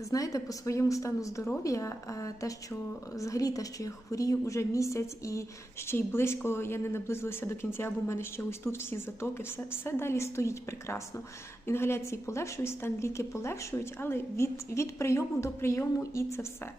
Знаєте, по своєму стану здоров'я, е, те, що взагалі те, що я хворію уже місяць, і ще й близько я не наблизилася до кінця, бо в мене ще ось тут всі затоки, все, все далі стоїть прекрасно. Інгаляції полегшують, стан ліки полегшують, але від, від прийому до прийому і це все.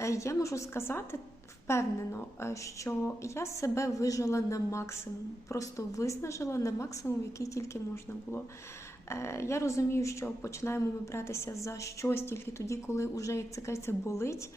Е, Я можу сказати впевнено, е, що я себе вижила на максимум, просто виснажила на максимум, який тільки можна було. Е, Я розумію, що починаємо ми братися за щось тільки тоді, коли вже, як це кажеться, болить.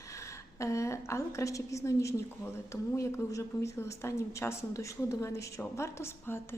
Е, Але краще пізно, ніж ніколи. Тому, як ви вже помітили, останнім часом дійшло до мене, що варто спати,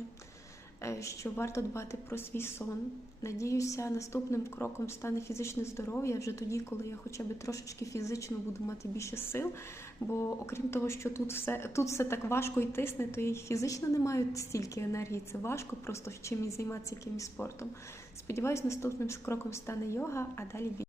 що варто дбати про свій сон. Надіюся, наступним кроком стане фізичне здоров'я вже тоді, коли я хоча б трошечки фізично буду мати більше сил. Бо окрім того, що тут все тут все так важко і тисне, то я фізично не маю стільки енергії. Це важко просто чимось займатися якимось спортом. Сподіваюсь, наступним кроком стане йога, а далі.